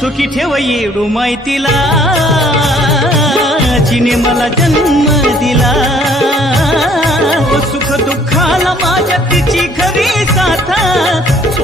सुखी ठेव येडू माहितीला. जिने मला जन्म दिला. व सुख दुःखाला माझ्या तिची खरी साथ.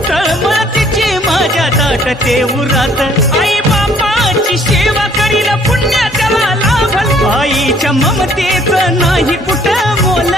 तळमळ तिची माझ्या दाट ते उरात. आई बापाची सेवा करील पुण्य त्याला लाभल. आईच्या ममतेच नाही कुठं मोल.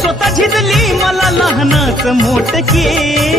स्वतः झिजली मला लहानाच मोठ केलं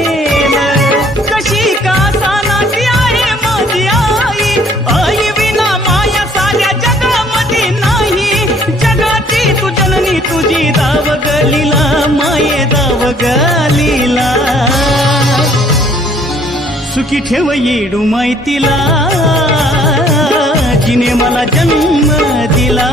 लीला गलीला माये दाव सुखी ठेव येडू माहितीला जिने मला जन्म दिला.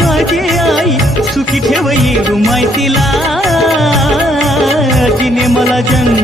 माझी आई सुखी ठेव येडू माहितीला जिने मला जन्म